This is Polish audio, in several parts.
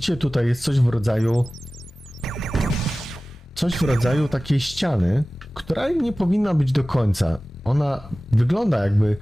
widzicie, tutaj jest coś w rodzaju. Coś w rodzaju takiej ściany, która nie powinna być do końca. Ona wygląda jakby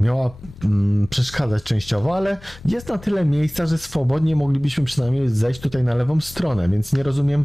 miała mm, przeszkadzać częściowo, ale jest na tyle miejsca, że swobodnie moglibyśmy przynajmniej zejść tutaj na lewą stronę, więc nie rozumiem,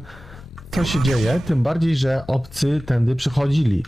co się dzieje, tym bardziej, że obcy tędy przychodzili.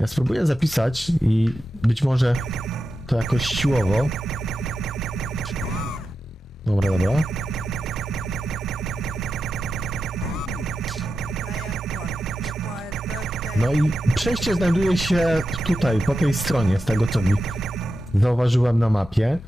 Ja spróbuję zapisać i być może to jakoś siłowo. Dobra, dobra. No i przejście znajduje się tutaj, po tej stronie, z tego co mi zauważyłem na mapie.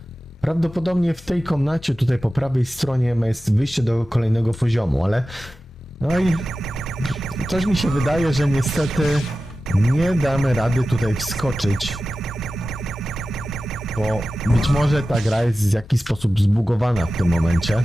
Prawdopodobnie w tej komnacie tutaj po prawej stronie jest wyjście do kolejnego poziomu, ale no i coś mi się wydaje, że niestety nie damy rady tutaj wskoczyć. Bo być może ta gra jest w jakiś sposób zbugowana w tym momencie.